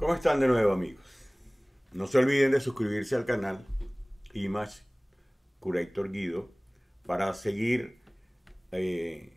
¿Cómo están de nuevo amigos? No se olviden de suscribirse al canal Image Curator Guido para seguir eh,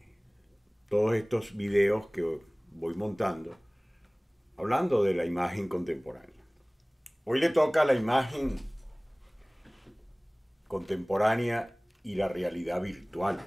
todos estos videos que voy montando hablando de la imagen contemporánea. Hoy le toca la imagen contemporánea y la realidad virtual.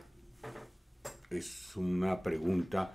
Es una pregunta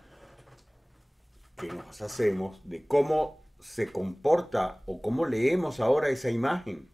que nos hacemos de cómo se comporta o cómo leemos ahora esa imagen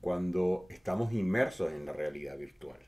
cuando estamos inmersos en la realidad virtual.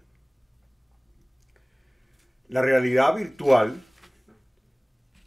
La realidad virtual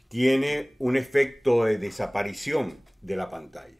tiene un efecto de desaparición de la pantalla.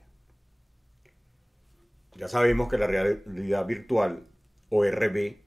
Ya sabemos que la realidad virtual o RB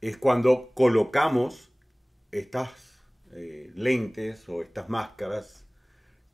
es cuando colocamos estas eh, lentes o estas máscaras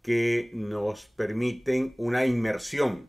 que nos permiten una inmersión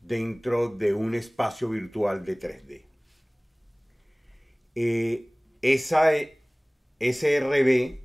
dentro de un espacio virtual de 3D. Eh, esa SRB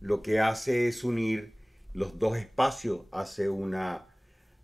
lo que hace es unir los dos espacios, hace una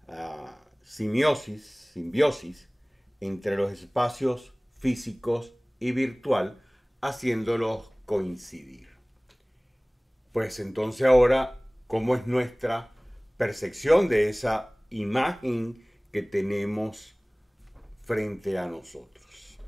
ah, simiosis, simbiosis entre los espacios físicos y virtual, haciéndolos coincidir. Pues entonces ahora, ¿cómo es nuestra percepción de esa imagen que tenemos frente a nosotros?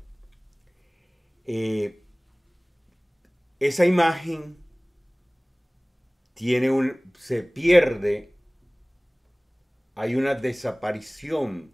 Eh, esa imagen tiene un, se pierde, hay una desaparición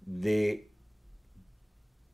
de,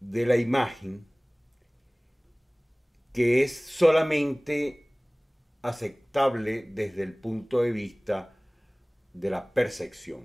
de la imagen que es solamente aceptable desde el punto de vista de la percepción.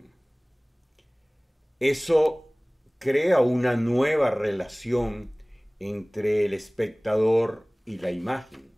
Eso crea una nueva relación entre el espectador y la imagen,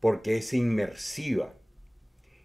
porque es inmersiva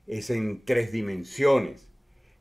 es en tres dimensiones.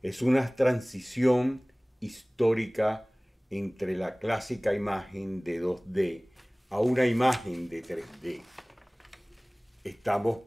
Es una transición histórica entre la clásica imagen de 2D a una imagen de 3D. Estamos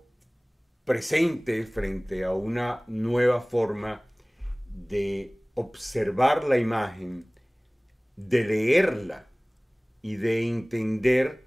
presentes frente a una nueva forma de observar la imagen, de leerla y de entender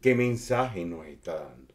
qué mensaje nos está dando.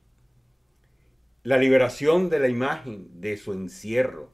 La liberación de la imagen de su encierro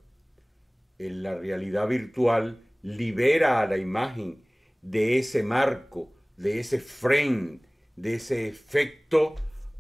en la realidad virtual libera a la imagen de ese marco, de ese frame, de ese efecto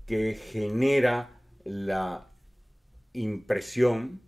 que genera la impresión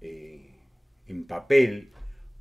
eh, en papel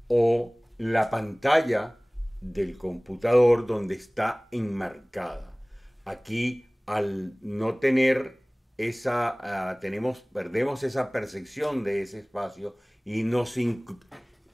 o la pantalla del computador donde está enmarcada. Aquí, al no tener esa, ah, tenemos, perdemos esa percepción de ese espacio y nos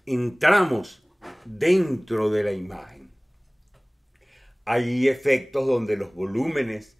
entramos dentro de la imagen. Hay efectos donde los volúmenes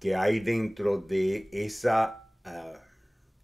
que hay dentro de esa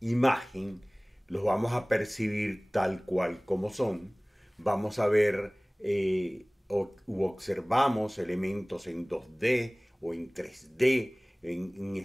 imagen los vamos a percibir tal cual como son. Vamos a ver eh, o, observamos elementos en 2D o en 3D, en, en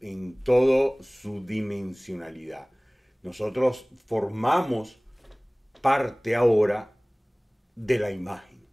en toda su dimensionalidad. Nosotros formamos parte ahora de la imagen.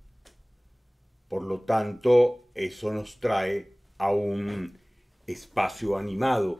Por lo tanto, eso nos trae a un espacio animado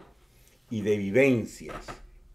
y de vivencias,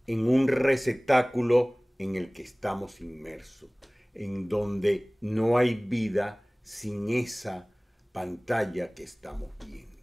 en un receptáculo en el que estamos inmersos, en donde no hay vida sin esa pantalla que estamos viendo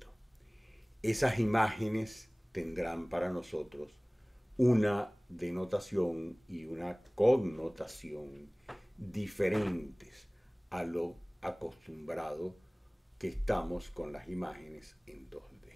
esas imágenes tendrán para nosotros una denotación y una connotación diferentes a lo acostumbrado que estamos con las imágenes en 2D.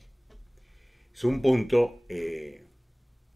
Es un punto eh,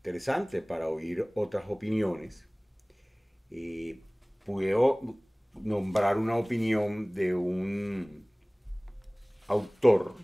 interesante para oír otras opiniones. Eh, puedo nombrar una opinión de un autor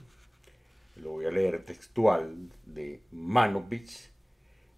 lo voy a leer textual, de Manovich,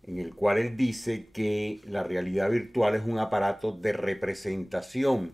en el cual él dice que la realidad virtual es un aparato de representación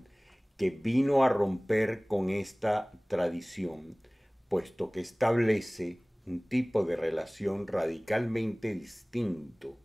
que vino a romper con esta tradición, puesto que establece un tipo de relación radicalmente distinto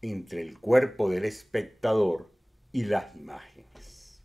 entre el cuerpo del espectador y las imágenes.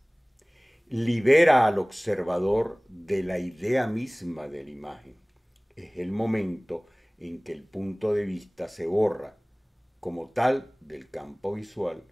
Libera al observador de la idea misma de la imagen. Es el momento en que el punto de vista se borra como tal del campo visual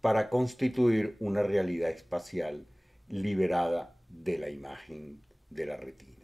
para constituir una realidad espacial liberada de la imagen de la retina.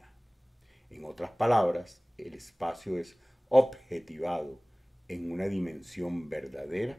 En otras palabras, el espacio es objetivado en una dimensión verdadera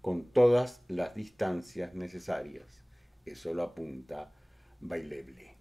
con todas las distancias necesarias. Eso lo apunta Baileble.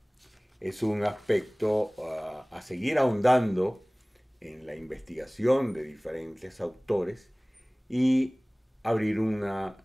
Es un aspecto uh, a seguir ahondando en la investigación de diferentes autores y abrir una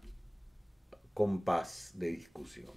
compás de discusión.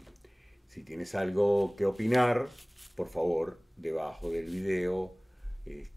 Si tienes algo que opinar, por favor, debajo del video eh,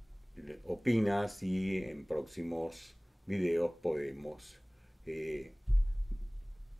opinas y en próximos videos podemos eh,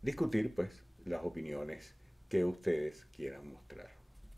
discutir pues las opiniones que ustedes quieran mostrar.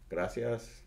Gracias.